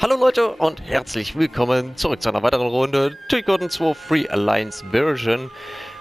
Hallo Leute und herzlich willkommen zurück zu einer weiteren Runde Suikoden 2 Free Alliance Version.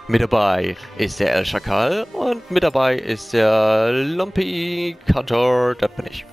Mit dabei ist der El Shakal und mit dabei ist der Lumpy Cutter, das bin ich.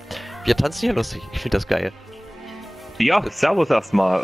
Wir tanzen hier lustig, ich finde das geil. Ja, servus erstmal.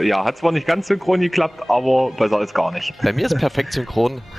Äh, ja, hat zwar nicht ganz synchron geklappt, aber besser als gar nicht. Bei mir ist perfekt synchron.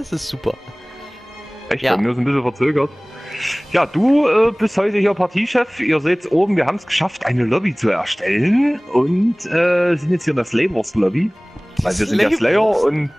Es ist super. Echt, Ja. bei mir ist ein bisschen verzögert. Ja, du äh, bist heute hier Partiechef. Ihr seht oben, wir haben es geschafft, eine Lobby zu erstellen und äh, sind jetzt hier in der Slayers Lobby. Weil wir sind ja Slayer und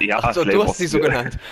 ja, Ach so, du hast sie so genannt.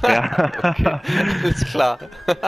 Ja. Okay, ist klar.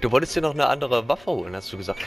Du wolltest dir noch eine andere Waffe holen, hast du gesagt.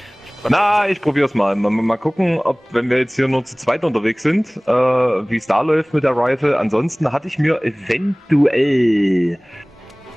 Na, ich probier's mal. mal. Mal gucken, ob, wenn wir jetzt hier nur zu zweit unterwegs sind, äh, wie es da läuft mit der Rifle. Ansonsten hatte ich mir eventuell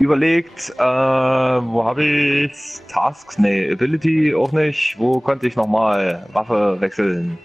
überlegt, äh, wo habe ich Tasks? Nee, Ability auch nicht. Wo konnte ich nochmal Waffe wechseln?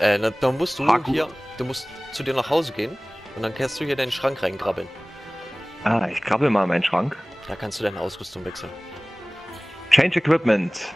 Äh, na, dann musst du Haku. hier, du musst zu dir nach Hause gehen und dann kannst du hier deinen Schrank reinkrabbeln. Ah, ich krabbel mal in meinen Schrank. Da kannst du deine Ausrüstung wechseln. Change Equipment.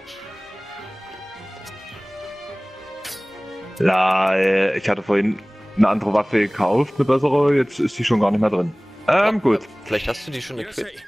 Lol, ich hatte vorhin eine andere Waffe gekauft, eine bessere, jetzt ist die schon gar nicht mehr drin. Ähm, gut. Vielleicht hast du die schon equipped.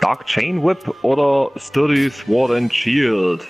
Dark Chain Whip oder Sturdy Sword and Shield?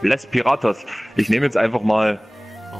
Les Piratas. Ich nehme jetzt einfach mal. Oh.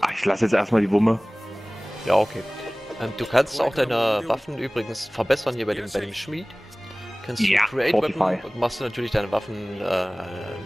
Ach, ich lasse jetzt erstmal die Wumme. Ja, okay. Ähm, du kannst auch deine Waffen übrigens verbessern hier bei dem, bei dem Schmied. Kannst du Ja, Create Fortify. Weapon, machst du natürlich deine Waffen, äh,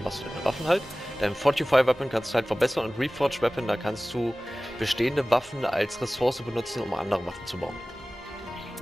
machst du deine Waffen halt. Dein Fortify Weapon kannst du halt verbessern und Reforge Weapon, da kannst du bestehende Waffen als Ressource benutzen, um andere Waffen zu bauen.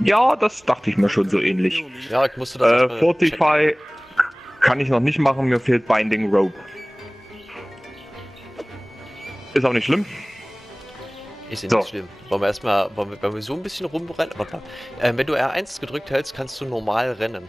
Ja, das dachte ich mir schon so ähnlich. Ja, ich musste das Äh, erstmal checken. Fortify kann ich noch nicht machen, mir fehlt Binding Rope. Ist auch nicht schlimm. Ist ja So. nicht schlimm. Wollen wir erstmal, wollen wir, wollen wir so ein bisschen rumrennen? Warte mal. Ähm, wenn du R1 gedrückt hältst, kannst du normal rennen.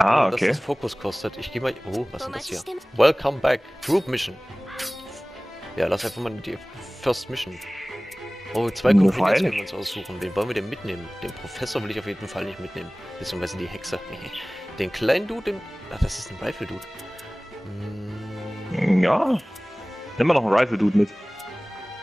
Ah, okay. Dass das Fokus kostet. Ich gehe mal. Oh, was ist denn das hier? Welcome back. Group Mission. Ja, lass einfach mal die First Mission. Oh, zwei Companions freilich. können wir uns aussuchen. Wen wollen wir denn mitnehmen? Den Professor will ich auf jeden Fall nicht mitnehmen. Beziehungsweise die Hexe. Den kleinen Dude, den. Ach, das ist ein Rifle Dude. Hm, Ja. Nimm mal noch einen Rifle Dude mit.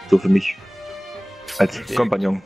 So für mich. Als Den- Kompagnon.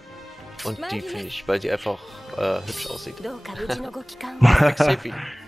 und die finde ich, weil die einfach äh, hübsch aussieht.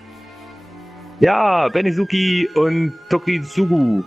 Ja, Benizuki und Tokizugu.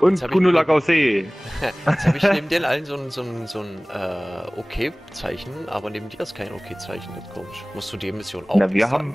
Und Jetzt hab ich- Kunula Gausei. Jetzt habe ich neben den allen so ein, so ein, so ein äh, Okay-Zeichen, aber neben dir ist kein Okay-Zeichen. Das ist komisch. Musst du die Mission auch Na, wir haben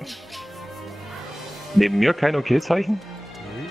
neben mir kein Okay-Zeichen. Hm?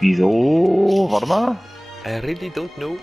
Wieso? Warte mal. I really don't know.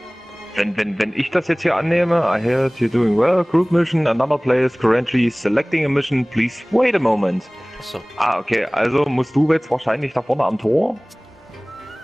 Wenn, wenn, wenn ich das jetzt hier annehme, I heard you're doing well, group mission, another player is currently selecting a mission, please wait a moment. Achso. Ah, okay, also musst du jetzt wahrscheinlich da vorne am Tor.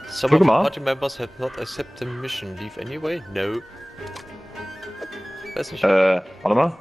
Some Drück of the mal. party members have not accepted the mission. Leave anyway? No. Weiß nicht. Äh, warte mal.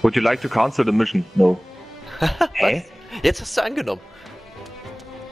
Would you like to cancel the mission? No. Hä? Jetzt hast du angenommen.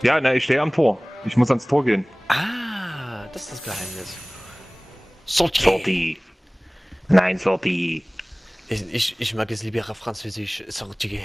Ja, na, ich stehe am Tor. Ich muss ans Tor gehen. Ah, das ist das Geheimnis. Sortier. Sorti. Nein, Sorti. Ich, ich, ich mag es lieber Französisch. Sortier.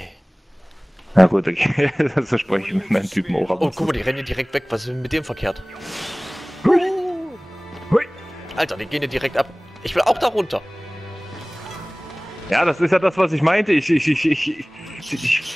Na gut, okay. so spreche ich mit meinem Typen auch ab Oh, guck mal, die rennen hier direkt weg. Was ist mit dem verkehrt? Hui. Alter, die gehen hier direkt ab. Ich will auch da runter. Ja, das ist ja das, was ich meinte. Ich, ich, ich, ich, ich, ich,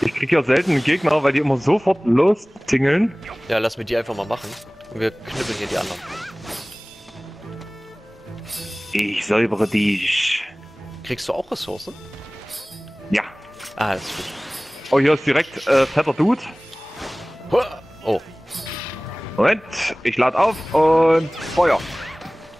ich krieg ja selten einen Gegner, weil die immer sofort lostingeln. Ja, lass mir die einfach mal machen. Und wir knüppeln hier die anderen. Ich säubere dich. Kriegst du auch Ressourcen? Ja. Ah, das ist gut. Oh, hier ist direkt äh, fetter Dude. Oh. Moment, ich lade auf und Feuer.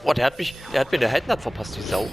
Oh, der hat mich, der hat mir der Headnut verpasst, die Sau.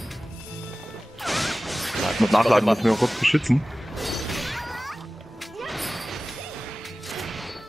Ich muss nachladen, muss mir kurz beschützen.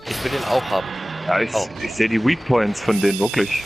Ich will den auch haben. Ja, ich, Oh. ich sehe die Weak Points von denen wirklich.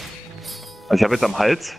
Also ich habe jetzt am Hals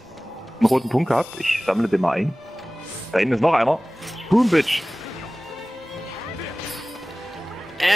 einen roten Punkt gehabt. Ich sammle den mal ein. Da hinten ist noch einer. Boom, Bitch.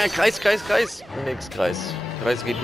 Äh, Kreis, Kreis, Kreis. Nix, Kreis. Kreis geht.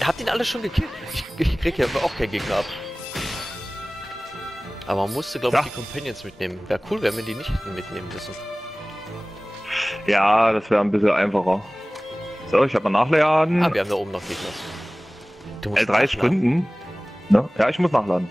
Ihr habt ihn alle schon gekillt. Ich, ich krieg ja auch keinen Gegner ab. Aber man musste, glaube ich, Ja. die Companions mitnehmen. Wäre cool, wenn wir die nicht mitnehmen müssen. Ja, das wäre ein bisschen einfacher. So, ich habe mal nachladen. Ah, wir haben da oben noch Gegner. Du musst L3 nachladen. Sprinten. Ne? Ja, ich muss nachladen.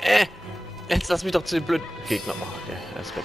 Äh, jetzt lass mich doch zu den blöden Gegner machen. Ja, er ist weg.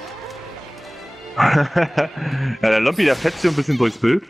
ja, der Lompi, der fetzt hier ein bisschen durchs Bild.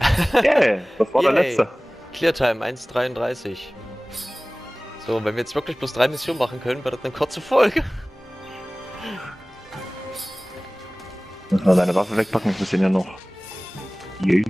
Yeah, das war der Yay. letzte. Clear Time 1,33. So, wenn wir jetzt wirklich bloß drei Missionen machen können, wird das eine kurze Folge. Muss mal deine Waffe wegpacken, ich muss den ja noch. Yay.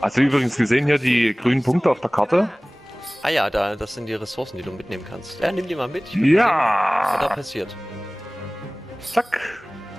Hast du übrigens gesehen hier die grünen Punkte auf der Karte? Ah ja, da, das sind die Ressourcen, die du mitnehmen kannst. Ja, nimm die mal mit. Ich will sehen, was da Ja! passiert. Zack.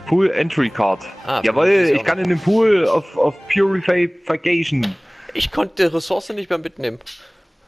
Pool Entry Card. Ah, Jawohl, ich kann in den Pool auf, auf Purification. Ich konnte die Ressource nicht mehr mitnehmen.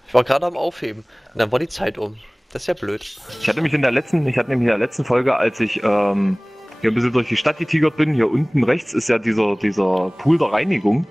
Ich war gerade am Aufheben. Und dann war die Zeit um. Das ist ja blöd. Ich hatte mich in der letzten, ich hatte nämlich in der letzten Folge, als ich ähm, hier ein bisschen durch die Stadt getigert bin, hier unten rechts ist ja dieser, dieser Pool der Reinigung.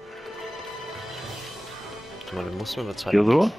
Warte mal, wir mussten mir mal zeigen. Hier so.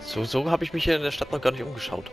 So, so habe ich mich hier in der Stadt noch gar nicht umgeschaut.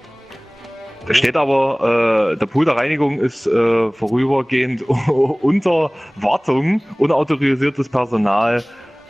Da steht aber, äh, der Pool der Reinigung ist äh, vorübergehend unter Wartung, unautorisiertes Personal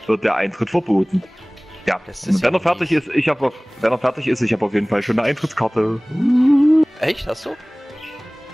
wird der Eintritt verboten. Ja, Das ist und wenn ja er fertig ist, ich habe, wenn er fertig ist, ich habe auf jeden Fall schon eine Eintrittskarte. Echt? Hast du?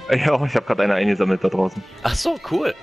Ja, ich habe gerade eine eingesammelt da draußen. Ach so, cool.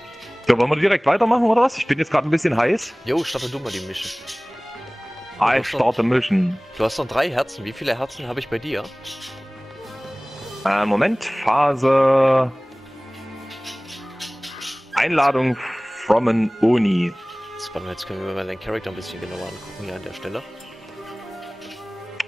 So, wollen wir direkt weitermachen oder was? Ich bin jetzt gerade ein bisschen heiß. Jo, starte du mal die Mission. I doch schon. start a mission. Du hast noch drei Herzen. Wie viele Herzen habe ich bei dir? Äh, Moment, Phase. Einladung from an warte mal, jetzt können wir mal deinen Charakter ein bisschen genauer angucken hier an der Stelle.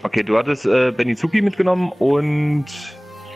Okay, du hattest äh, Benizuki mitgenommen und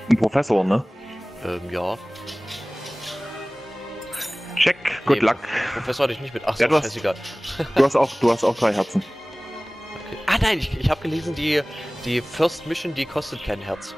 einen Professor, ne? Ähm, ja. Check, good Nee, luck. Professor hatte ich nicht mit. Ach so, Ja, du hast- scheißegal. Du hast auch, du hast auch drei Herzen. Okay. Ah nein, ich, ich habe gelesen, die, die First Mission, die kostet kein Herz.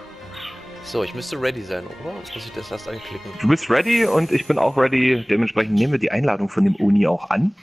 So, ich müsste ready sein, oder? Jetzt muss ich das erst anklicken. Du bist ready und ich bin auch ready. Dementsprechend nehmen wir die Einladung von dem Oni auch an.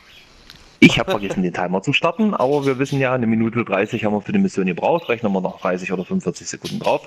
Ich habe vergessen, den Timer zu starten, aber wir wissen ja, eine Minute 30 haben wir für die Mission gebraucht. Rechnen wir noch 30 oder 45 Sekunden drauf.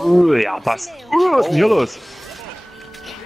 Uh, ja, passt. Uh, was ist denn hier los?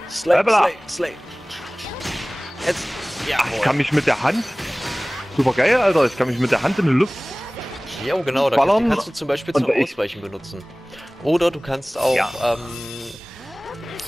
Slay, slay, slay. Jetzt, ja, Ich kann mich mit der Hand. Super geil, Alter. Ich kann mich mit der Hand in die Luft. Ja, genau, da kannst, kannst du zum Beispiel zum ich- Ausweichen benutzen. Oder du kannst auch, Ja. ähm,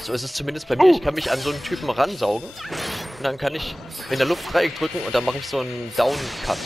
so ist es zumindest bei mir, Uh. ich kann mich an so einen Typen ransaugen und dann kann ich in der Luft Dreieck drücken und dann mache ich so einen Down-Cut.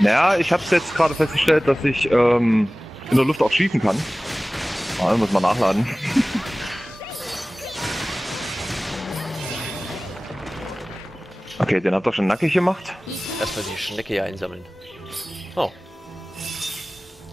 Naja, ich habe es jetzt gerade festgestellt, dass ich ähm, in der Luft auch schießen kann. Ah, muss man nachladen. Okay, den habt ihr schon nackig gemacht. Erstmal die Schnecke hier einsammeln. Oh.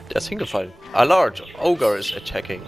Der ist hingefallen. A large ogre is attacking.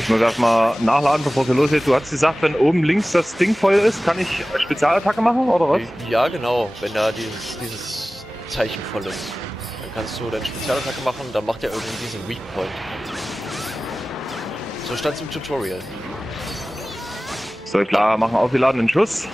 Ich muss erstmal nachladen, bevor es losgeht. Du hast gesagt, wenn oben links das Ding voll ist, kann ich Spezialattacke machen, oder was? Ja, genau, wenn da dieses, dieses Zeichen voll ist. Kannst du deine Spezialattacke machen, dann macht er irgendwie diesen Weak Point. So stand es im Tutorial. Ich klar machen, aufgeladenen Schuss?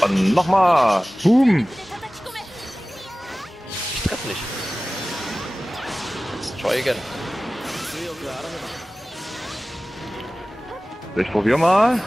Und nochmal. Boom. Ich treffe nicht. Let's try again. Ich probiere mal.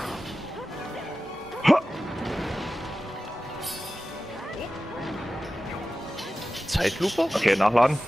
Zeitlupe? Okay, nachladen.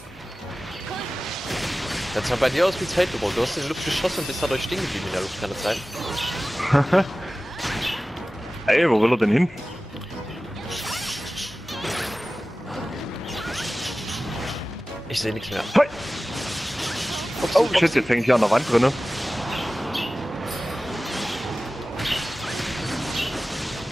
Das sah bei dir aus wie Zeitlupe. Du hast in die Luft geschossen und bist dadurch stehen geblieben in der Luft, kann das sein? Ey, wo will er denn hin? Ich sehe nichts mehr. Hoi. Ups, Oh ups. shit, jetzt hänge ich hier an der Wand drinne.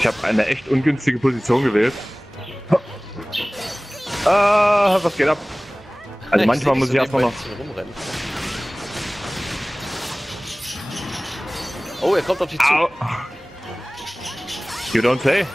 Ich habe eine echt ungünstige Position gewählt. Ah, was geht ab? Also Ich manchmal seh muss ich erstmal noch. rumrennen. Oh, er kommt auf dich zu. Au. You don't say.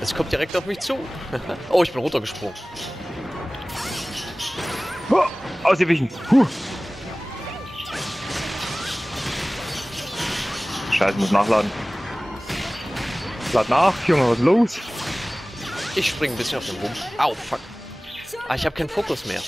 Es kommt direkt auf mich zu. oh, ich bin runtergesprungen. Oh, ausgewichen. Puh. Scheiße, muss nachladen. Lad nach, Junge, was ist los? Ich spring ein bisschen auf den rum. Au, fuck. Ah, ich habe keinen Fokus mehr.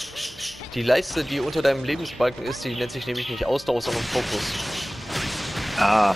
Die Leiste, die unter deinem Lebensbalken ist, die nennt sich nämlich nicht Ausdauer, sondern Fokus. Ah.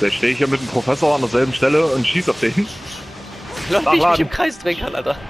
Jetzt stehe ich hier mit dem Professor an derselben Stelle und schieß auf den. Leute, ich mich im Kreis drehen kann, Alter.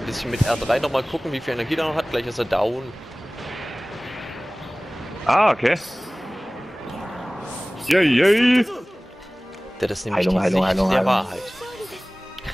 Ein bisschen mit R3 nochmal gucken, wie viel Energie er noch hat. Gleich ist er down. Ah, okay. Yay, yay. Der ist nämlich Heilung, die Heilung, Sicht Heilung, der Heilung. Wahrheit.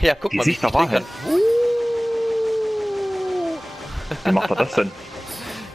Ja, guck Die mal, Sicht wie ich der Wahrheit. Wie macht er das denn?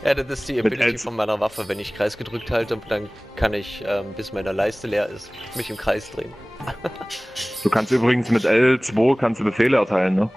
Ja, das ist die Ability von meiner Waffe. Wenn ich Kreis gedrückt halte, dann kann ich, ähm, bis meine Leiste leer ist, mich im Kreis drehen. Du kannst übrigens mit L2 kannst du Befehle erteilen, ne?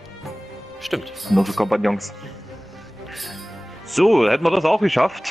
Stimmt. An unsere Kompagnons. So, hätten wir das auch geschafft.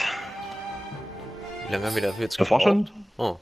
Wie lange haben wir dafür jetzt Das war schon, Oh,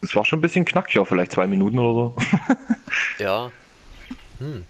das war schon ein bisschen knackig, auch vielleicht zwei Minuten oder so. ja. Hm.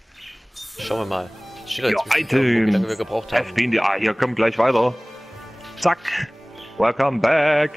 Schauen wir mal. Steht Ja, irgendwo, wie lange wir gebraucht haben. FB in die, ah, hier kommen gleich weiter. Zack. Welcome back.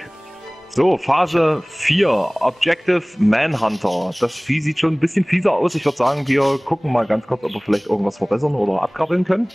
So, Phase 4, Objective Manhunter. Das Vieh sieht schon ein bisschen fieser aus. Ich würde sagen, wir gucken mal ganz kurz, ob wir vielleicht irgendwas verbessern oder abkrabbeln können.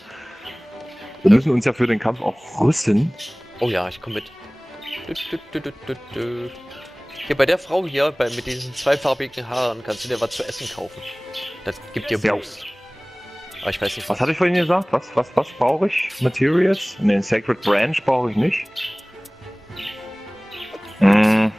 Wir müssen uns ja für den Kampf auch rüsten. Oh ja, ich komme mit. Dü, dü, dü. Hier bei der Frau hier, bei, mit diesen zweifarbigen Haaren, kannst du dir was zu essen kaufen. Das gibt dir. Boost. Aber ich weiß nicht, Was hatte ich vorhin gesagt? Was, was, was brauche ich? Materials? Ne, Sacred Branch brauche ich nicht. Hm.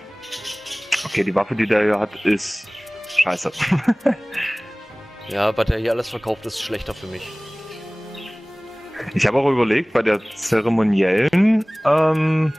Okay, die Waffe, die der hier hat, ist scheiße. Ja, was er hier alles verkauft, ist schlechter für mich. Ich habe auch überlegt, bei der zeremoniellen ähm,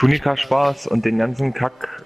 Tunika-Spaß und den ganzen Kack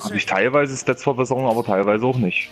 habe ich teilweise Stats-Verbesserung, aber teilweise auch nicht.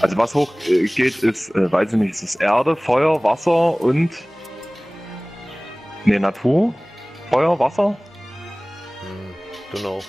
Also was hochgeht äh, ist, äh, weiß ich nicht, ist es Erde, Feuer, Wasser und... Ne, Natur? Feuer, Wasser? Hm, genau.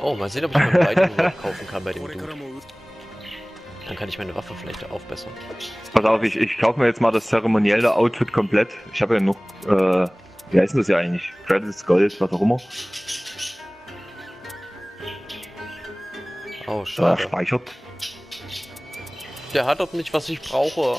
Oh, mal sehen, ob ich mir beide kaufen kann bei dem Dude. Dann kann ich meine Waffe vielleicht aufbessern. Pass auf, ich, ich kaufe mir jetzt mal das zeremonielle Outfit komplett. Ich habe ja noch äh, wie heißt denn das ja eigentlich? Credits, Gold, was auch immer. Oh, Da schade. speichert. Der hat doch nicht, was ich brauche.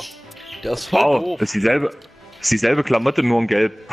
Der ist voll Wow, doof. das ist dieselbe, das ist dieselbe Klamotte, nur in Gelb.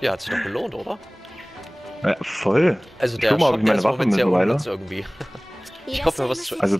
Ja, hat sich doch gelohnt, oder? Ja, voll. Also der guck mal, ob ich meine ist Waffe mittlerweile- irgendwie. Ich mir was zu Also,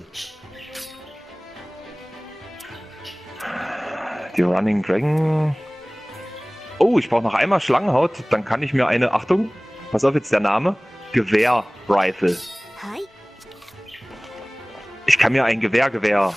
die Running Dragon oh, ich brauche noch einmal Schlangenhaut, dann kann ich mir eine, Achtung, pass auf jetzt der Name, Gewehr-Rifle. Ich kann mir ein Gewehr-Gewehr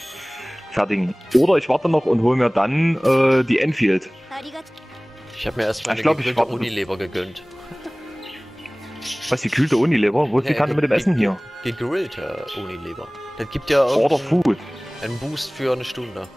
fertigen. Oder ich warte noch und hole mir dann äh, die Enfield. Ich habe mir erstmal eine glaub, gekühlte Unilever gegönnt. Was, die kühlte Unilever? Wo ist ja, die Kante mit dem Essen hier? Gegrillte Unilever. Das gibt ja Order Food. einen Boost für eine Stunde.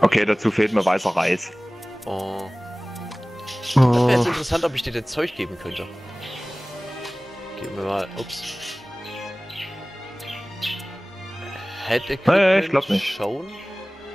Okay, dazu fehlt mir weißer Reis. Oh. Das wäre jetzt interessant, ob ich dir das Zeug geben könnte. Geben wir mal. Ups. Head Equipment Nee, ich glaub nicht. Shown.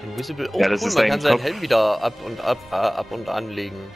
Invisible. Oh, Ja, das cool, ist man kann seinen Kopf. Helm wieder ab und ab, äh, ab und anlegen.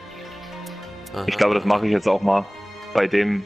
Aha. Ich glaube, das mache ich jetzt auch mal bei dem,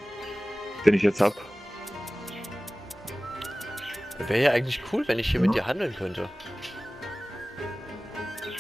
den ich jetzt habe. Wäre ja eigentlich cool, wenn ich hier mit dir handeln könnte.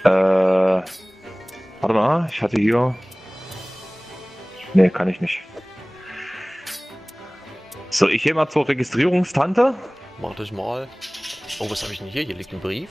Äh, warte mal, ich hatte hier. Nee, kann ich nicht. So, ich gehe mal zur Registrierungstante. Mach das mal. Oh, was habe ich denn hier? Hier liegt ein Brief.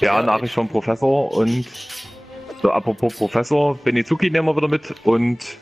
Ja, Nachricht vom Professor und. So, apropos Professor, Benizuki nehmen wir wieder mit und.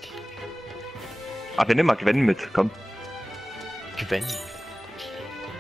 Ah, wir nehmen mal Gwen mit, komm. Gwen.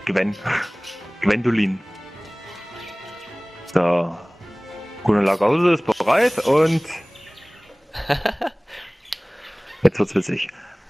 Gwen. Gwendolin. So. Gute Lagause ist bereit und. Jetzt wird's witzig.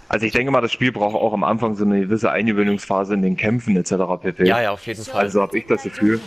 Also ich denke mal, das Spiel braucht auch am Anfang so eine gewisse Eingewöhnungsphase in den Kämpfen etc. pp. Ja, ja, auf jeden Fall. Also habe ich das Gefühl.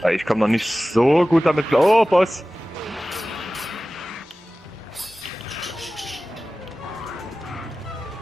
Weil Ich komme noch nicht so gut damit klar. Oh, Boss!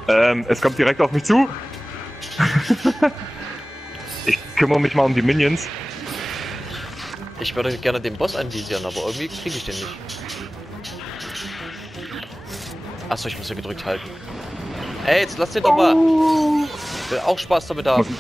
Ähm, es kommt direkt auf mich zu. ich kümmere mich mal um die Minions. Ich würde gerne den Boss anvisieren, aber irgendwie kriege ich den nicht. Achso, ich muss ja gedrückt halten. Ey, jetzt lass den doch mal. Ich will auch Spaß damit haben.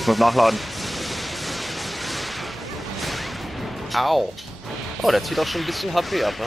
Ich muss nachladen. Au. Oh, der zieht auch schon ein bisschen HP ab, ne?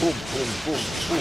Boom, boom, boom, boom.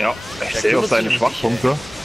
Ja, ich sehe auch seine Schwachpunkte. Bisschen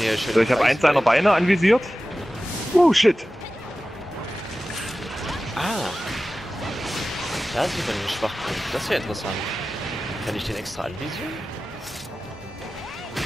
hier schön So, ich habe eins seiner Beine anvisiert. Oh shit. Ah. Da sieht man den Schwachpunkt. Das wäre interessant. Kann ich den extra anvisieren? Nee.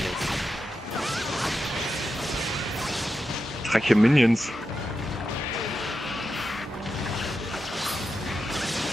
Drecke Minions.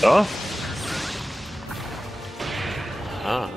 Ja, Ah.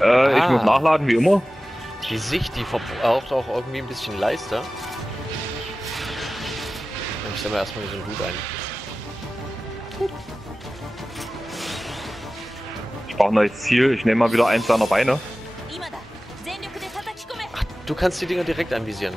äh, ich Ah. muss nachladen wie immer. Die Sicht, die verbraucht auch irgendwie ein bisschen Leister. Und ich sammle erstmal so ein Blut ein. Ich brauche ein neues Ziel. Ich nehme mal wieder eins seiner Beine. Ach, du kannst die Dinger direkt anvisieren.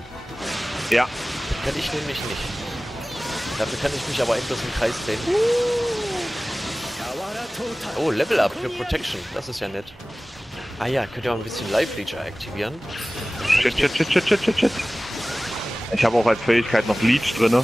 Ja. Das kann ich nämlich nicht. Dafür kann ich mich aber endlos im Kreis drehen. Oh, Level Up für Protection. Das ist ja nett. Ah ja, könnt ihr auch ein bisschen Live-Leecher aktivieren. Shit, shit, shit, shit, shit, shit, shit. Ich habe auch als Fähigkeit noch Leech drinne.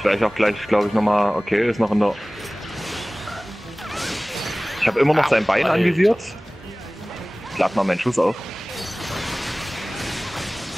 Vielleicht auch gleich, glaube ich, nochmal. Okay, ist noch in der. Ich habe immer noch Ach, sein Bein Alter. anvisiert. Ich lad mal meinen Schuss auf.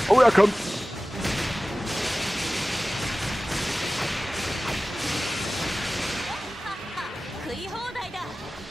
Oh, er kommt!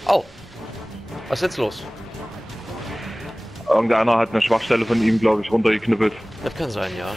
Oh, was ist jetzt los? Irgendeiner hat eine Schwachstelle von ihm, glaube ich, runtergeknüppelt. Das kann sein, ja.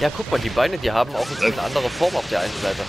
Ja, guck mal, die Beine, die haben auch ein bisschen äh. andere Form auf der einen Seite.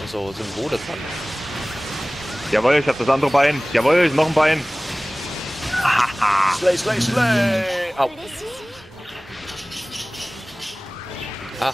Und so Symbole dran. Jawohl, ich hab das andere Bein. Jawohl, noch ein Bein. slay, slay, slay. Au. Ah.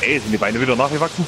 Ey, sind die Beine wieder nachgewachsen?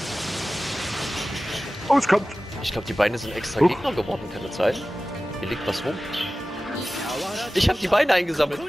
Oh, es kommt. ich glaube, die Beine sind extra Huch. Gegner geworden, kann das sein? Hier liegt was rum. Ich habe die Beine eingesammelt.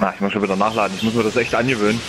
Na, ich muss schon wieder nachladen. Ich muss mir das echt angewöhnen.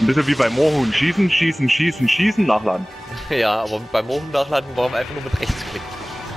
Ein bisschen wie bei Moorhuhn. Schießen, schießen, schießen, schießen, nachladen. Ja, aber beim Mochen nachladen brauchen wir einfach nur mit Rechtsklick.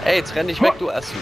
Ey, jetzt renn nicht weg, du Assi.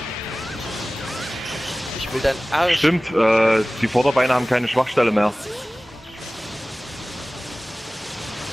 Ich will dein Arsch. Stimmt, äh, die Vorderbeine haben keine Schwachstelle mehr.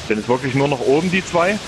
Sind es wirklich nur noch oben die zwei?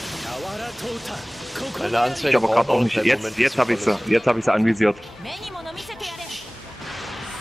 Meine Anzeige ich aber gerade auch nicht. Jetzt, jetzt habe ich sie. Jetzt habe ich sie anvisiert.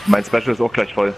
Mein Special ist auch gleich voll.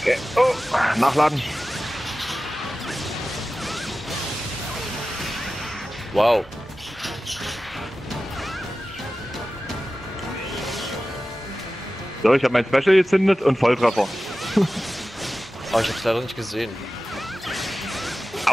Okay. Oh, nachladen. Wow. So, ich habe mein Special gezündet und Volltreffer. oh, ich habe es leider nicht gesehen.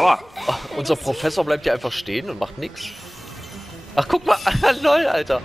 Ach, unser Professor bleibt hier einfach stehen und macht nichts. Ach, guck mal. Lol, Alter.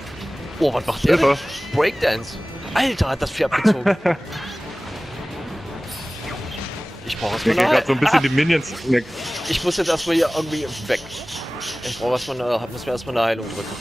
Oh, was macht der denn? Breakdance. Alter, hat das Vieh abgezogen. ich brauche gehen eine gerade so ein bisschen die Minions. Ich muss jetzt erstmal hier irgendwie weg. Ich brauche erstmal eine, muss mir erstmal eine Heilung drücken.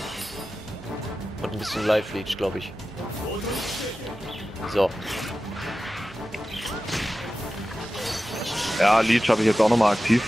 Und ein bisschen Life Leech, glaube ich. So. ja, Leech habe ich jetzt auch nochmal aktiv.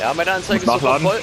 Ja, meine Anzeige ist sofort voll.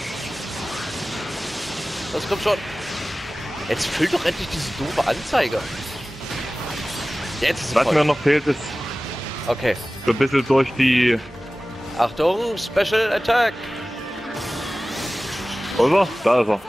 Das kommt schon. Jetzt füll doch endlich diese doofe Anzeige. Jetzt ist Was voll. mir noch fehlt, ist. Okay. So ein bisschen durch die. Achtung, Special Attack! Wo? Da ist er.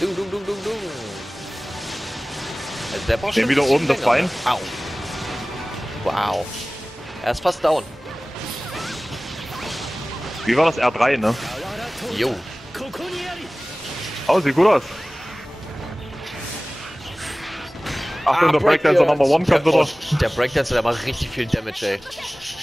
Dung, dung, dung, dung, dung. Also der braucht schon. wieder oben das Bein. Au. Wow. Er ist fast down. Wie war das? R3, ne? Jo. Oh, sieht gut aus. Achtung, der Breakdancer Number One kommt der, wieder. oh, der Breakdancer, der macht richtig viel Damage, ey.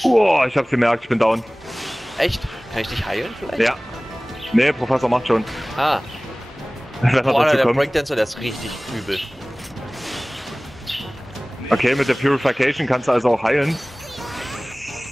Oh, ich hab's gemerkt, ich bin down. Echt? Kann ich dich heilen vielleicht? Ja. Nee, Professor macht schon. Ah. Boah, der kommt. Breakdancer, der ist richtig übel. Okay, mit der Purification kannst du also auch heilen.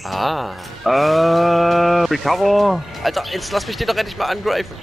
Ah. Äh, Recover. Alter, jetzt lass mich den doch endlich mal angreifen.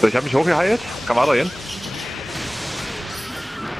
So, ich habe mich hochgeheilt. Kann weitergehen.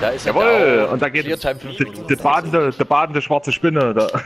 Da ist er Jawohl, down. und da geht Clear Time 5 die, badende, die badende schwarze Spinne. Da.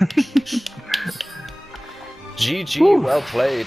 GG, well played.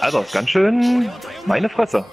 Alter, ist ganz schön meine Fresse.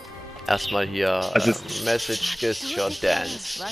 Erstmal hier also äh, Message Kiss Your Dance.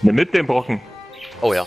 Ne, mit dem Brocken. Oh ja.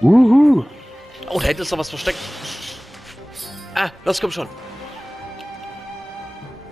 Wuhu. Oh, da hinten ist noch was versteckt. Ah, los, komm schon.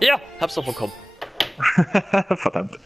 Ja, hab's doch bekommen. Verdammt.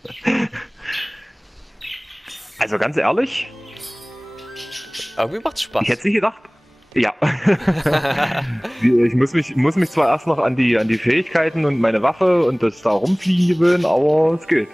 Also ganz ehrlich. Irgendwie macht's Spaß. Ich hätte nicht gedacht. Ja. ich muss mich, muss mich zwar erst noch an die, an die Fähigkeiten und meine Waffe und das da rumfliegen gewöhnen, aber es geht.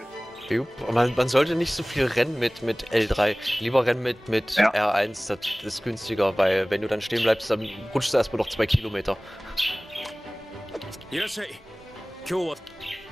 Man, man, sollte nicht so viel rennen mit, mit L3. Lieber rennen mit, mit ja. R1, das ist günstiger, weil wenn du dann stehen bleibst, dann rutschst du erstmal noch zwei Kilometer.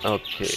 Okay.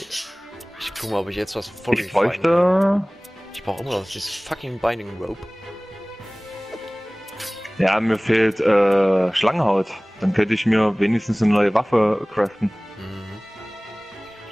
Ich guck mal, ob ich jetzt was von Ich bräuchte. Ich brauche immer noch dieses fucking Binding Rope. Ja, mir fehlt äh, Schlangenhaut. Dann könnte ich mir wenigstens eine neue Waffe craften. Mhm.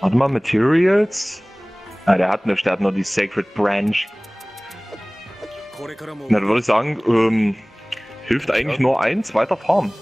Warte mal, Materials? Ah, der hat nicht, der hat nur die Sacred Branch. Na, dann würde ich sagen, ähm, hilft eigentlich ja. nur eins, weiter farmen.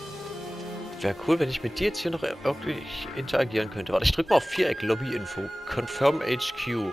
Wäre cool, wenn ich mit dir jetzt hier noch irgendwie interagieren könnte. Warte, ich drück mal auf Viereck, Lobby-Info. Confirm HQ.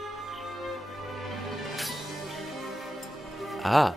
Ah,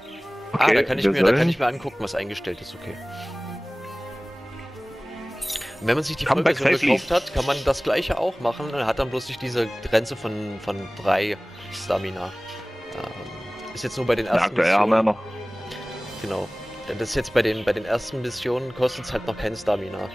ah, Okay, da kann ich mir, da kann ich mir angucken, was eingestellt ist, okay. Und wenn man sich die Vollversion gekauft hat, kann man das gleiche auch machen. Dann hat dann bloß nicht diese Grenze von, von drei Stamina. Ähm, ist jetzt nur bei den Ja, ersten haben wir ja noch. Genau. Denn Das ist jetzt bei den, bei den ersten Missionen kostet es halt noch kein Stamina.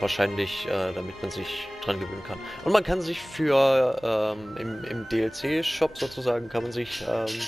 Wahrscheinlich, äh, damit man sich dran gewöhnen kann. Und man kann sich für ähm, im, im DLC-Shop sozusagen kann man sich ähm,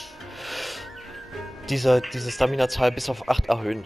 diese, diese Stamina-Zahl bis auf 8 erhöhen.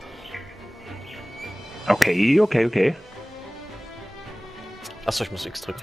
Okay, okay, okay. Achso, ich muss X drücken.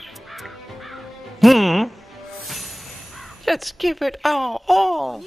Hm. Jetzt give it all. Oh.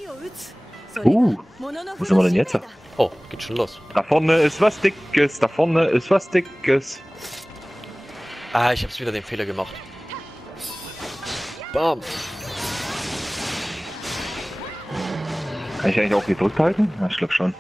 Uh, wo sind wir denn jetzt? Oh, geht schon los. Da vorne ist was Dickes, da vorne ist was Dickes. Ah, ich hab's wieder den Fehler gemacht. Bam. Kann ich eigentlich auch gedrückt halten? Ja, ich glaube schon.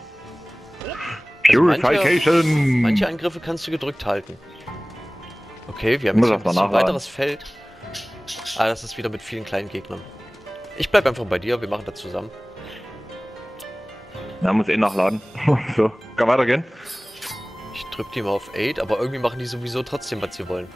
Also manche- Purification! Manche Angriffe kannst du gedrückt halten. Okay, wir haben jetzt ein weiteres Feld. Ah, das ist wieder mit vielen kleinen Gegnern. Ich bleib einfach bei dir, wir machen das zusammen. Ja, muss eh nachladen. so, kann weitergehen. Ich drück die mal auf 8, aber irgendwie machen die sowieso trotzdem, was sie wollen.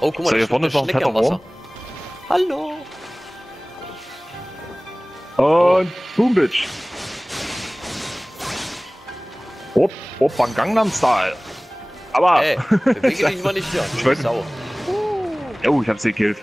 Oh, guck mal, So, da eine ist noch ein Schnecke am Wasser. Hallo! Und Boom Bitch. Op, Opern Gangnam Style. Aber. Ey, bewege dich mal nicht hier. Ich wollte- Sau. Oh, ich hab sie gekillt.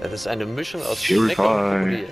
Das ist eine Mischung aus Purify. Schnecke und Krokodil.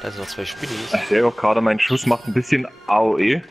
Da sind noch zwei Spinnis. Ich sehe auch gerade, mein Schuss macht ein bisschen AOE.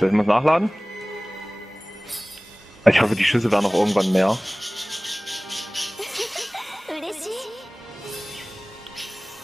Soll ich mal nachladen? Ich hoffe, die Schüsse werden auch irgendwann mehr.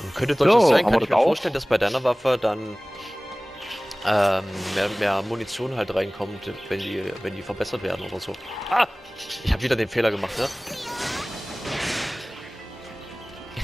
Man Könnte durchaus so, sein, kann ich mir auch? vorstellen, dass bei deiner Waffe dann ähm, mehr, mehr, Munition halt reinkommt, wenn die, wenn die verbessert werden oder so. Ah! Ich habe wieder den Fehler gemacht, ne?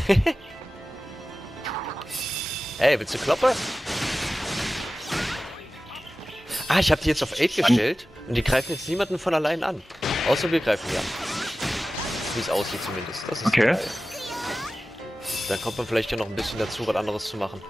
Ey, willst du Kloppe? Ah, ich habe die jetzt auf 8 gestellt. Und die greifen jetzt niemanden von allein an. Außer wir greifen die an. Wie es aussieht zumindest. Das ist okay. Geil. Dann kommt man vielleicht ja noch ein bisschen dazu, was anderes zu machen.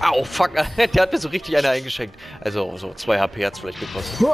Au, fuck, der hat mir so richtig eine eingeschenkt. Also, so 2 HP hat es vielleicht gekostet.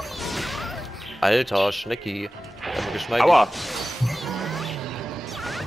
Alter, Schnecki. Also geschmeidig. Aua.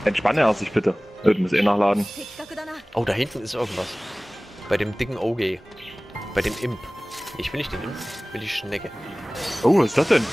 Entspanne er sich bitte. Äh, wir müssen eh nachladen. Oh, da hinten ist irgendwas. Bei dem dicken OG. Bei dem Imp. Ich will nicht den Imp, ich will die Schnecke. Oh, was ist das denn?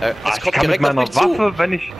Äh, Ah, ich kann mit meiner mich zu. Waffe, wenn ich.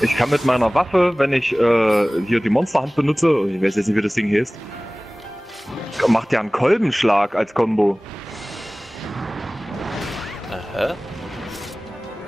Ich kann mit meiner Waffe, wenn ich äh, hier die Monsterhand benutze, ich weiß jetzt nicht, wie das Ding heißt, macht ja einen Kolbenschlag als Combo. Aha.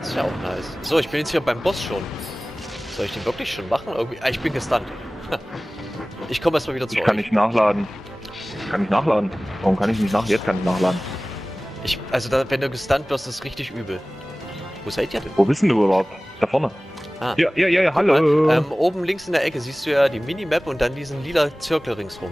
Ist ja auch nice. So, ich bin jetzt hier beim Boss schon. Soll ich den wirklich schon machen? Irgendwie. Ah, ich bin gestunt. Ich komme erstmal wieder zu Ich euch. kann nicht nachladen. Kann ich nachladen? Warum kann ich nicht nach? Jetzt kann ich nachladen. Ich, also, da, wenn du gestunt wirst, ist richtig übel. Wo seid ihr denn? Wo bist denn du überhaupt? Da vorne. Ah. Ja, ja, ja, ja hallo. ähm, oben links in der Ecke siehst du ja die Minimap und dann diesen lila Zirkel ringsrum.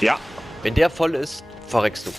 ja, Wenn der voll ist, verreckst du.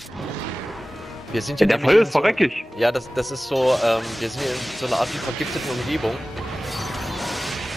Wir sind ja wenn der voll ist, so- verreck ich. Ja, das, das ist so, ähm, wir sind hier in so einer Art wie vergifteten Umgebung.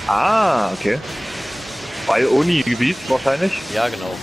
Ah, okay. Bei Oni-Gebiet wahrscheinlich. Ja, genau.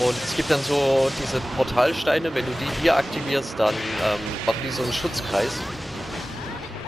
Und es gibt dann so diese Portalsteine, wenn du die hier aktivierst, dann ähm, machen die so einen Schutzkreis.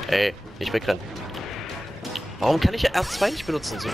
Ey, nicht wegrennen. Warum kann ich R2 nicht benutzen? So.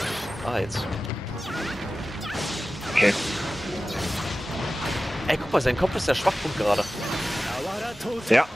Ah, jetzt. Okay. Ey, guck mal, sein Kopf ist der Schwachpunkt gerade. Ja,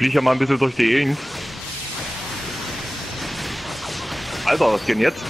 fliege ja mal ein bisschen durch die Gegend. Alter, was geht denn jetzt?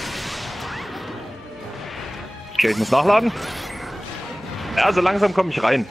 Okay, ich muss nachladen. Ja, so langsam komme ich rein.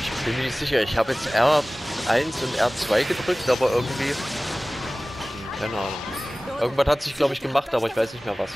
Ich bin mir nicht sicher. Ich habe jetzt R1 und R2 gedrückt, aber irgendwie... Hm, keine Ahnung. Irgendwas hat sich, glaube ich, gemacht, aber ich weiß nicht mehr was.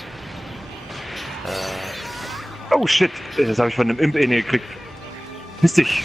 Äh, Oh shit, das habe ich von dem Imp eh nicht gekriegt. Mist dich.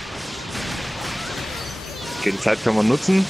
Okay, die Zeit können wir nutzen.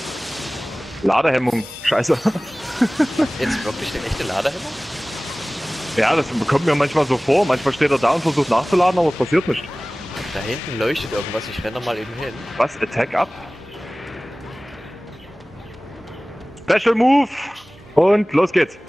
Ladehemmung, scheiße. jetzt wirklich eine echte Ladehemmung? Ja, das bekommt mir manchmal so vor. Manchmal steht er da und versucht nachzuladen, aber es passiert nicht. Da hinten leuchtet irgendwas. Ich renne da mal eben hin. Was? Attack up? Special Move! Und los geht's.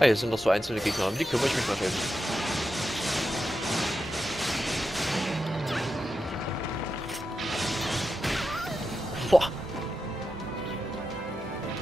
Ah, hier sind noch so einzelne Gegner. Um die kümmere ich mich mal schön.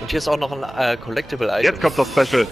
Und hier ist auch noch ein äh, Collectible Item. Jetzt kommt das Special.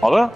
Oder?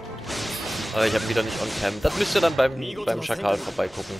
Aber ich habe ihn wieder nicht on cam. Das müsst ihr dann beim, beim Schakal vorbeigucken.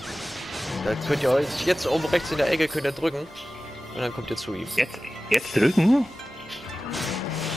Da könnt ihr euch jetzt oben rechts in der Ecke könnt ihr drücken. Und dann kommt ihr zu ihm. Jetzt, jetzt drücken?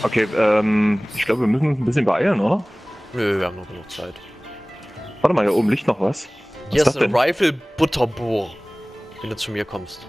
Okay, ähm, ich glaube, wir müssen uns ein bisschen beeilen, oder? Nö, wir haben noch genug Zeit. Warte mal, hier oben liegt noch was. Was Hier ist ist ein denn? Rifle Butterbohr. Wenn du zu mir kommst.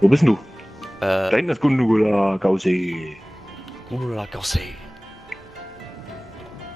Wo bist denn du? Äh, Da hinten ist Gundula Gausi. Ula Gosse.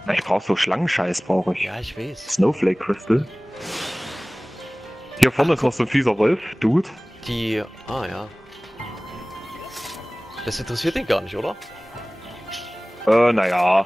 Na, ich brauch so Schlangenscheiß, brauche ich. Ja, ich weiß. Snowflake Crystal. Hier vorne ist noch so ein fieser Wolf, Dude. Die. Ah ja. Das interessiert ihn gar nicht, oder? Äh, naja.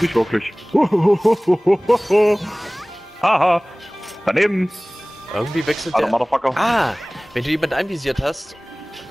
Nicht wirklich. Haha. Daneben. Irgendwie wechselt Alter, der. Motherfucker. Ah! Wenn du jemanden anvisiert hast,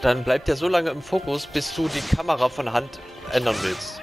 dann bleibt der so lange im Fokus, bis du die Kamera von Hand ändern willst.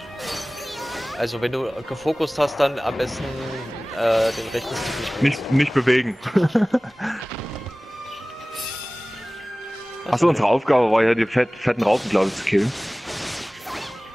Also wenn du gefokust hast, dann am besten äh, den rechten Stick nicht. Nicht, nicht bewegen. Achso, unsere Aufgabe war ja, die fett, fetten Raupen, glaube ich, zu killen.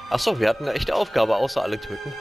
Achso, wir hatten eine echte Aufgabe, außer alle töten.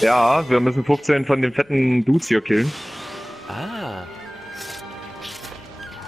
Ja, wir müssen 15 von den fetten Dudes hier killen. Ah.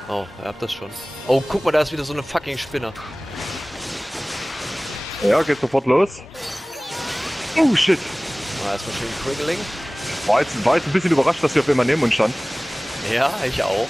Oh, ihr habt das schon. Oh, guck mal, da ist wieder so eine fucking Spinne. Ja, geht sofort los. Oh shit. Mal erstmal schön Criggling. War jetzt, war jetzt ein bisschen überrascht, dass sie auf einmal neben uns stand. Ja, ich auch.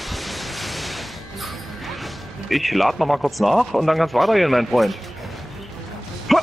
Ich lade noch mal kurz nach und dann kann's weitergehen, mein Freund. Ha!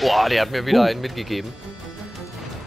Boah, der hat mir wieder Uh. einen mitgegeben.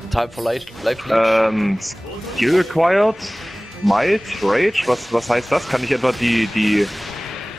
Time for Life, Life. Ähm, Skill acquired, Might, Rage, was, was heißt das? Kann ich etwa die, die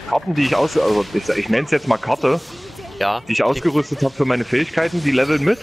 Karten, die ich aus, also ich, ich nenne es jetzt mal Karte, ja, die ich ausgerüstet habe für meine Fähigkeiten, die leveln mit?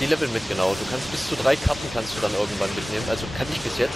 Die Level mit, genau. Du kannst bis zu drei Karten kannst du dann irgendwann mitnehmen. Also kann ich bis jetzt.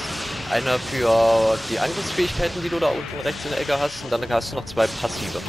Einer für die Angriffsfähigkeiten, die du da unten rechts in der Ecke hast. Und dann hast du noch zwei passive.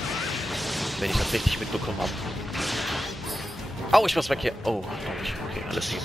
Wenn ich das richtig mitbekommen habe. Au, ich muss weg hier. Oh, ich. Okay, alles.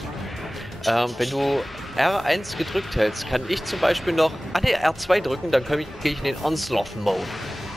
Ähm, wenn du R1 gedrückt hältst, kann ich zum Beispiel noch... Ah ne, R2 drücken, dann gehe ich in den Onslaught-Mode.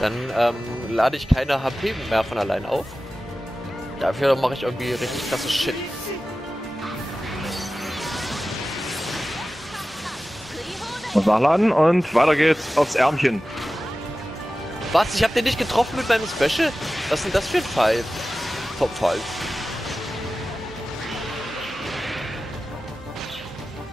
Dann ähm, lade ich keine HP mehr von allein auf. Dafür mache ich irgendwie richtig krasse Shit. Und nachladen und weiter geht's aufs Ärmchen. Was? Ich hab den nicht getroffen mit meinem Special? Was ist denn das für ein Fall? Top 5.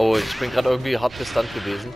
Oh, ich bin gerade irgendwie hart gestunt gewesen.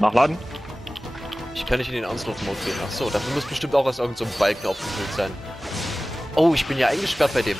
Nachladen? Ich kann nicht in den Anruf-Mode gehen. Achso, dafür muss bestimmt auch aus irgendeinem so Balken aufgefüllt sein. Oh, ich bin ja eingesperrt bei dem.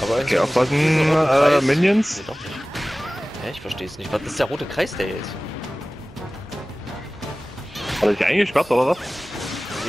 Aber okay, also, aufpassen, äh, Minions. Nee, Hä, ich verstehe es nicht. Was ist der rote Kreis, der hier ist? Hat er dich eingesperrt oder was?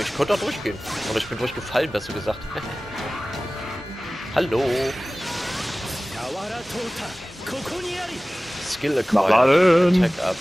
ich konnte auch durchgehen. Oder ich bin durchgefallen, besser gesagt. Hallo. Skill acquired. Attack up.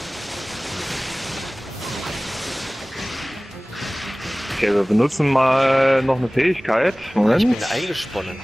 Okay, wir benutzen mal noch eine Fähigkeit. Moment. Ich bin eingesponnen.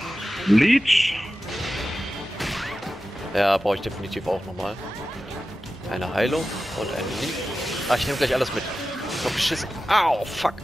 Leech. Ja, brauche ich definitiv auch nochmal. Eine Heilung und ein Leech. Ah, ich nehme gleich alles mit. Ist doch beschissen. Au, fuck.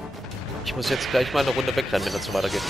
Ich muss jetzt gleich mal eine Runde wegrennen, wenn das so weitergeht.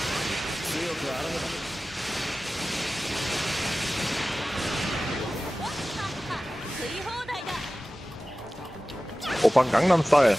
Opern Gangnam Style.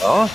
Ja.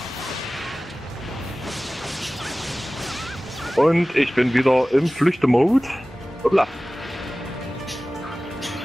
Und ich bin wieder im Flüchtemode. Hoppla.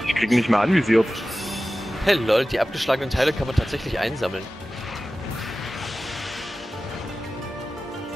Ich krieg nicht mehr anvisiert. Hey lol, die abgeschlagenen Teile kann man tatsächlich einsammeln.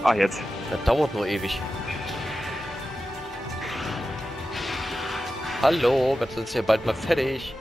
Ah, jetzt. Das dauert nur ewig. Hallo, wir sind hier bald mal fertig.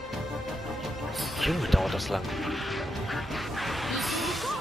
Junge, dauert das lang.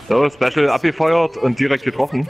So, Special abgefeuert und direkt getroffen.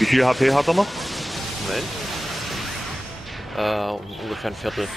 Wie viel HP hat er noch? Moment. Äh, um, ungefähr ein Viertel.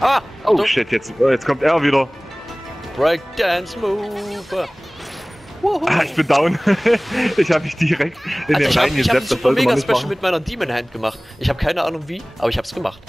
Ah! Oh Achtung. shit, jetzt, oh, jetzt kommt er wieder. Breakdance Move! Ah, ich bin down. ich habe mich direkt in Alter, den habe Reihen ich hab ein gesetzt. Mega Special machen. mit meiner Demon Hand gemacht. Ich habe keine Ahnung wie, aber ich hab's gemacht.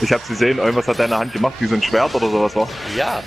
Ich hab's gesehen, irgendwas hat deine Hand gemacht, wie so ein Schwert oder sowas war. Ja.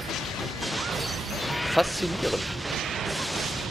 Faszinierend.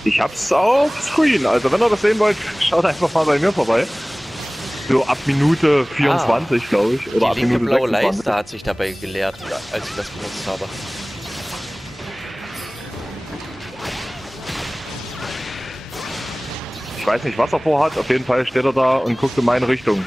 Ich hab's auf Screen, also wenn ihr das sehen wollt, schaut einfach mal bei mir vorbei. So ab Minute 24, glaube ich. Oder ab Die linke Minute blaue 26. Leiste hat sich dabei geleert, als ich das benutzt habe. Ich weiß nicht, was er vorhat, auf jeden Fall steht er da und guckt in meine Richtung.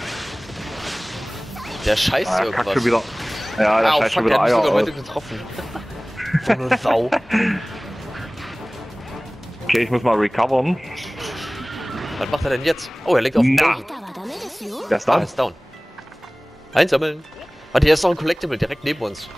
Der scheißt Ah, irgendwas. schon wieder. Ja, der Au, scheißt fuck, schon der wieder Eier sogar heute getroffen. so eine Sau. Okay, ich muss mal recovern. Was macht er denn jetzt? Oh, er legt auf den Na. Boden. Der ist da? Ah, ist down. Einsammeln. Warte, hier ist noch ein Collectible direkt neben uns.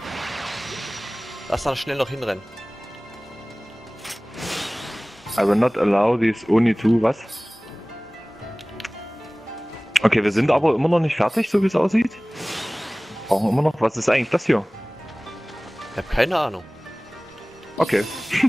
Lass da schnell noch hinrennen. I will not allow these only two, was? Okay, wir sind aber immer noch nicht fertig, so wie es aussieht. Brauchen immer noch. Was ist eigentlich das hier? Ich hab keine Ahnung. Okay.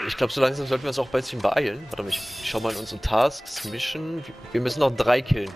ich glaube, so langsam sollten wir uns auch ein bisschen beeilen. Warte mal, ich schau mal in unsere Tasks, Mission. Wir müssen noch drei killen.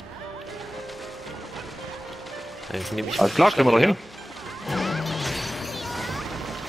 Dann nehme ich Alles klar, kriegen wir doch hin.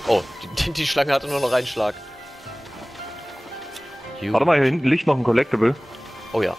Oh, die, die, Schlange hatte nur noch einen Schlag. Ju- Warte mal, hier hinten liegt noch ein Collectible. Oh ja.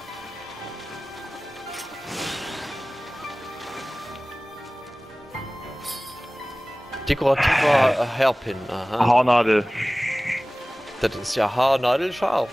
Dekorativer äh, Hairpin. Aha. Haarnadel. Das ist ja haarnadelscharf.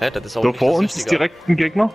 Hä, das ist auch So, vor uns ist direkt ein Gegner.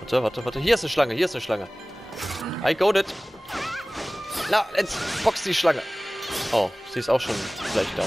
Warte, warte, warte. Hier ist eine Schlange, hier ist eine Schlange. I got it. Na, jetzt box die Schlange. Oh, sie ist auch schon gleich down.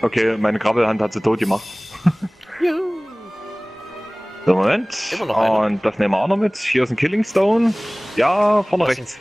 Okay, meine Krabbelhand hat sie tot gemacht. Juhu. So, Moment. Immer noch eine. Und das nehmen wir auch noch mit. Hier ist ein Killing Stone. Ja, vorne Was rechts.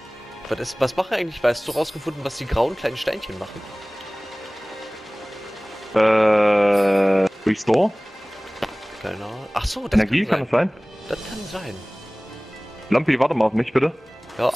Was, ist, was machen eigentlich? Weißt du rausgefunden, was die grauen kleinen Steinchen machen? Äh, Restore kleiner. Ach so, das Energie, kann, kann sein. das sein? Das kann sein. Lumpy, warte mal auf mich bitte. Ja.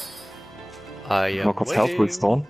I am mal kurz Health restoren.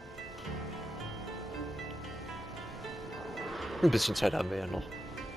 Ein bisschen Zeit haben wir ja noch.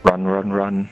Run, run, run.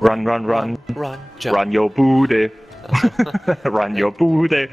Run, run, run. Run, run, jump. run your booty. So. run your booty.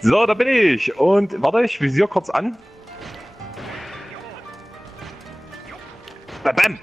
So, da bin ich. Und warte, ich visier kurz an. Bam, bam.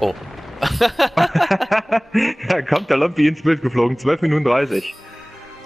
Oh. da kommt der Lumpy ins Bild geflogen, 12 Minuten 30.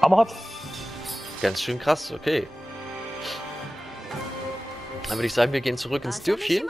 Aber hopp. Ganz schön krass, okay. Dann würde ich sagen, wir gehen zurück ins Dürfchen.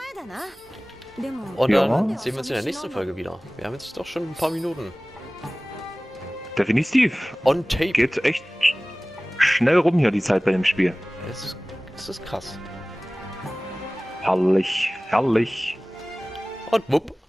Und ja. dann sehen wir uns in der nächsten Folge wieder. Wir haben jetzt doch schon ein paar Minuten. Definitiv. On tape. Geht echt schnell rum hier die Zeit bei dem Spiel. Es ist, es ist krass. Herrlich, herrlich. Und wupp.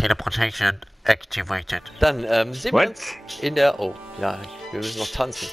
Teleportation activated. Dann ähm, sehen wir uns in der... Oh, ja, wir müssen noch tanzen.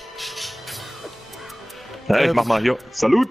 Ja, ich Ähm. mach mal hier. Salut.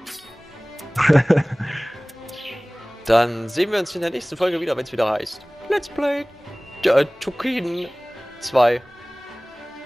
Dann sehen wir uns in der nächsten Folge wieder, wenn es wieder heißt. Let's Play äh, Tukin 2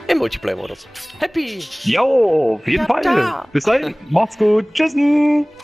im Multiplayer-Modus. Happy! Jo, auf jeden Ja, Fall. da. Bis dahin. Macht's gut. Tschüss.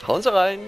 Hauen Sie rein!